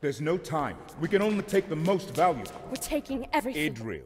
There's no time. We can only take the most valuable. We're taking everything. Idril.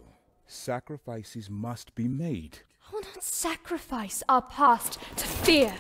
Sacrifices must be made. I will not sacrifice our past to fear.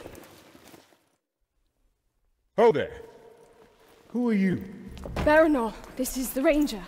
Ho there. Who are you? Baranor, this is the ranger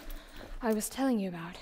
I was telling you about.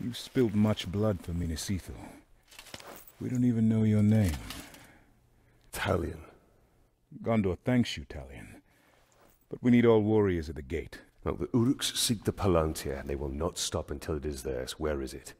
You've spilled much blood for Minas Ithil. We don't even know your name. Talion. Gondor thanks you, Talion. But we need all warriors at the gate. Well, the Uruks seek the Palantir, and they will not stop until it is theirs. Where is it?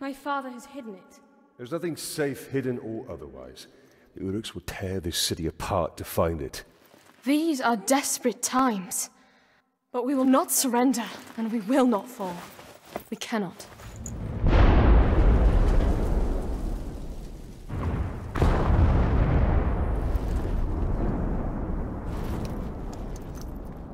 My father has hidden it. There's nothing safe, hidden or otherwise. The Uruks will tear this city apart to find it. These are desperate times. But we will not surrender, and we will not fall. We cannot.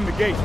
I must defend the gate.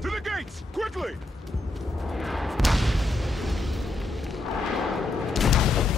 To the gates! Quickly!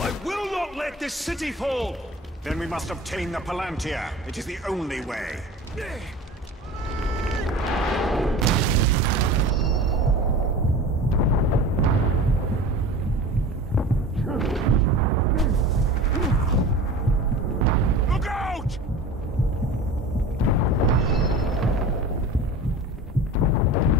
I will not let this city fall! Then we must obtain the Palantir. It is the only way. Eh.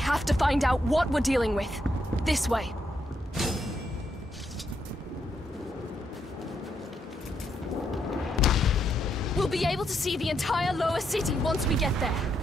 Have to find out what we're dealing with. This way. We'll be able to see the entire lower city once we get there.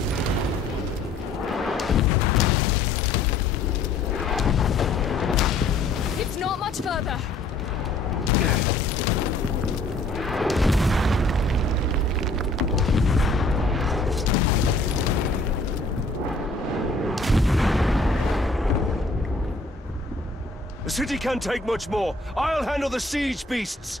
City can't take much more. I'll handle the siege beasts.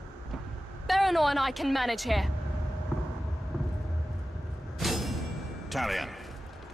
Baranor and I can manage here. Talion,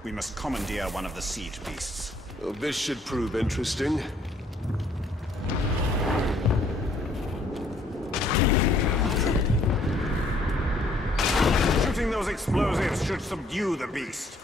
we must commandeer one of the siege beasts. Well, this should prove interesting. Shooting those explosives should subdue the beast.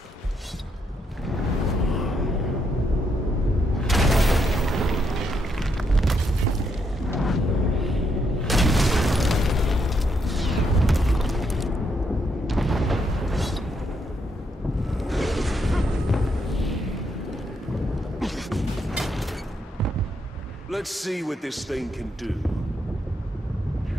See what this thing can do.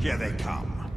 Here they come.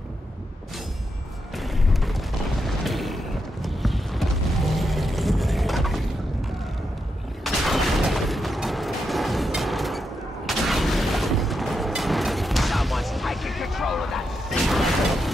Someone's taking control of that thing.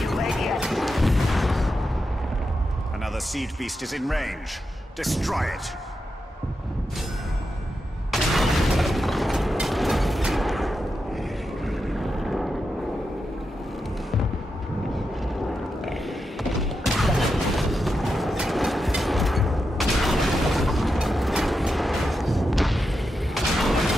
You! Another siege beast is in range. Destroy it.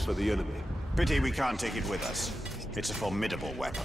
For the enemy. Pity we can't take it with us. It's a formidable weapon.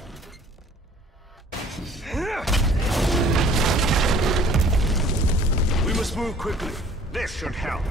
We must move quickly. This should help.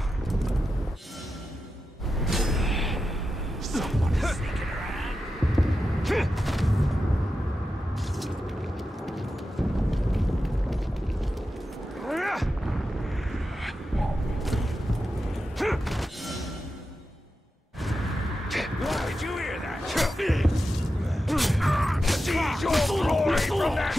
Did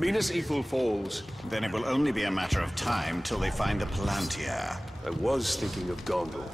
If Minas Ithil falls, Then it will only be a matter of time till they find the Palantir. I was thinking of Gondor.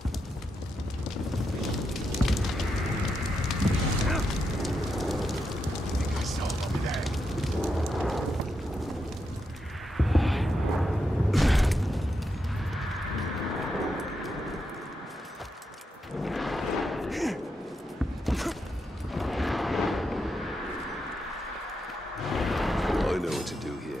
I know what to do here.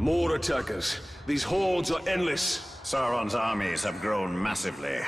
More attackers. These hordes are endless. Sauron's armies have grown massively.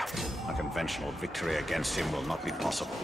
A conventional victory against him will not be possible.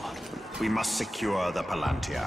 We must secure the Palantir.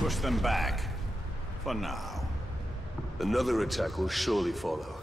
Push them back. For now. Another attack will surely follow.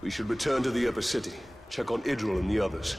We should return to the upper city, check on Idril and the others.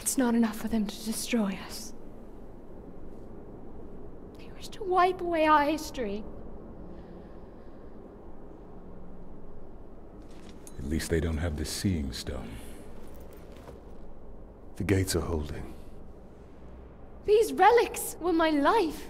It's not enough for them to destroy us. They wish to wipe away our history. At least they don't have the Seeing Stone. The gates are holding. These relics were my life.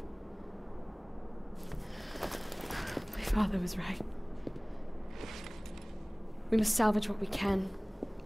My father was right. We must salvage what we can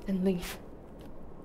and leave.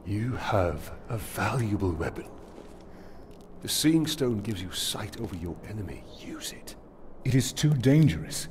You have a valuable weapon. The Seeing Stone gives you sight over your enemy. Use it. It is too dangerous.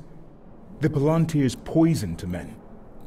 The Palantir is poison to men.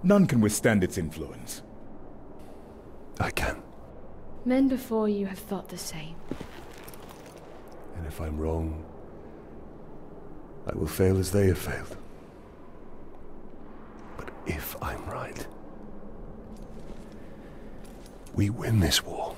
None can withstand its influence. I can. Men before you have thought the same. And if I'm wrong, I will fail as they have failed. But if I'm right, we win this war.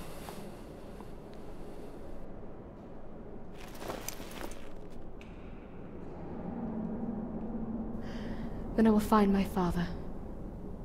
Then I will find my father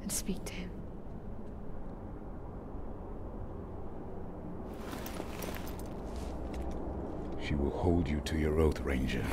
and speak to him. She will hold you to your oath, Ranger.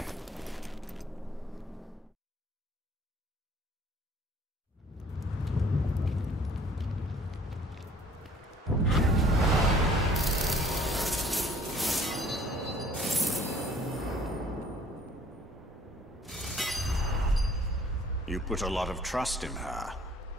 Put a lot of trust in her.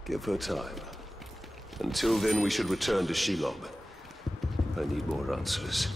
Give her time. Until then, we should return to Shelob. I need more answers.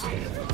Slave's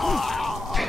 you!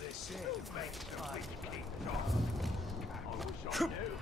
This is makes the wicked king talk. I wish I knew.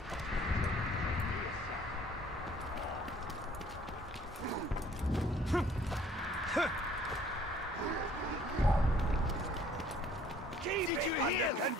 Did you hear that?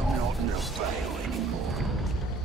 I'm not in the vale anymore.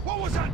What was that?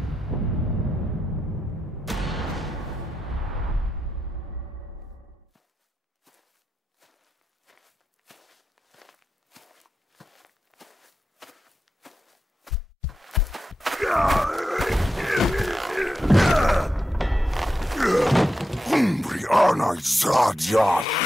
Brianna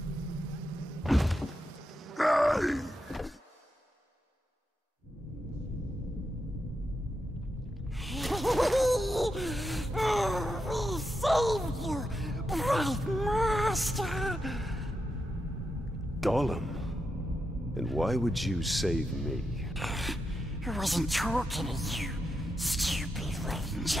would you save me? I wasn't talking to you, stupid ranger.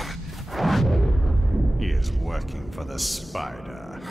He is working for the spider.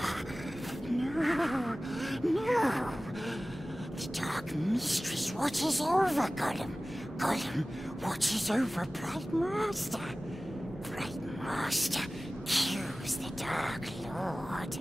No, no. The Dark Mistress watches over Gollum. Gollum watches over Bright Master. Bright Master kills the Dark Lord.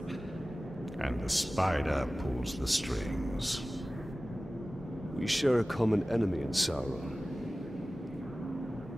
And the spider pulls the strings. We share a common enemy in Sauron.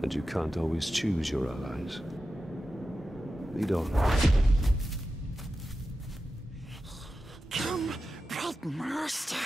And you can't always choose your allies. Lead on. Come, Bright Master.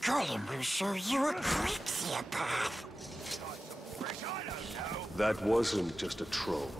Gollum will show you a quicker path. That wasn't just a troll.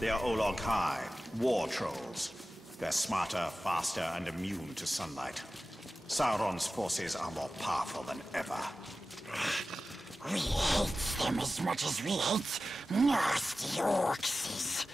They are Olog-hai, war trolls. They're smarter, faster, and immune to sunlight. Sauron's forces are more powerful than ever. We hate them as much as we hate nasty orcs.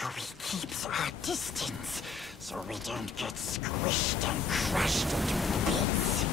We keep our distance so we don't get squished and crushed into bits.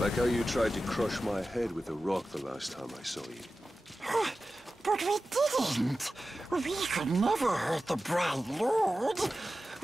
Like how you tried to crush my head with a rock the last time I saw you. But we didn't. We could never hurt the Bright Lord.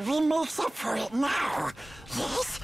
We make up for it now. Yes?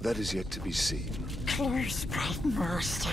That is yet to be seen. Close, Bright Master.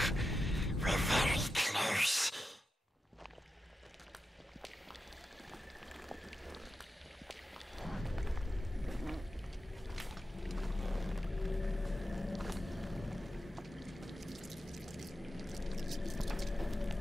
We're very close.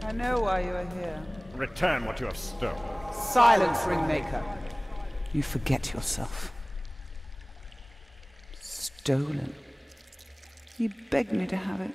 I know why you are here. Return what you have stolen. Silence, Ringmaker. You forget yourself. Stolen. He begged me to have it.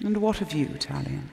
And what of you, Talion?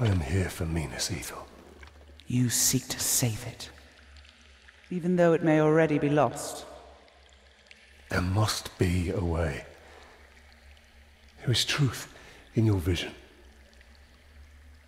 I am here for Minas Ithil. You seek to save it. Even though it may already be lost. There must be a way. There is truth in your vision.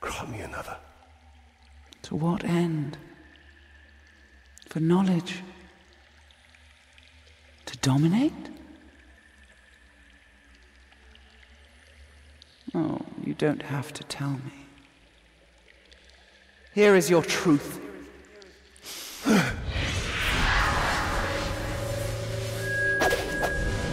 Grant me another. To what end? For knowledge? To dominate? Oh, you don't have to tell me. Here is your truth. You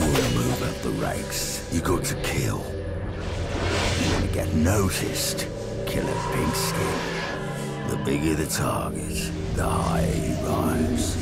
want to move up the ranks, you got to kill. You want to get noticed, kill a pink skin. The bigger the target, higher rise.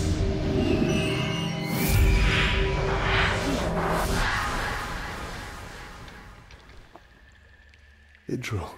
Idril.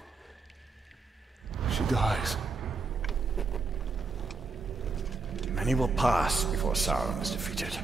She dies. Many will pass before Sauron is defeated.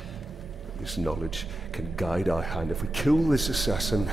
This knowledge can guide our hand. If we kill this assassin,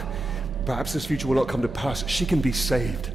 perhaps this future will not come to pass. She can be saved.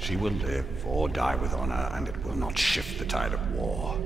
She will live or die with honor, and it will not shift the tide of war.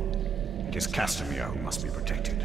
It is Castamir who must be protected.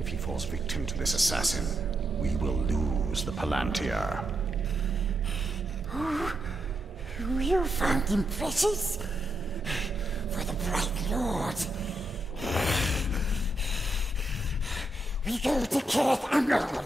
If he falls victim to this assassin, we will lose the Palantir. You found him precious? For the Bright Lord. We go to Cirith Ungol.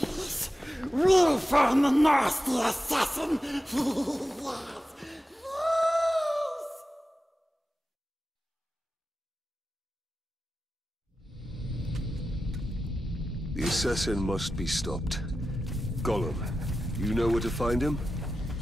Yes, we'll find the nasty assassin. Yes. Assassin must be stopped. Gollum, you know where to find him?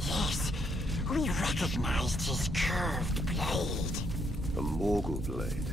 Yes, we recognized his curved blade. A Morgul blade.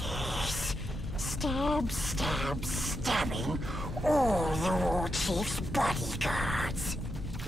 Yes, stab, stab, stabbing all the war chief's bodyguards.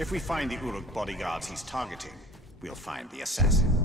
If we find the Uruk bodyguards he's targeting, we'll find the assassin.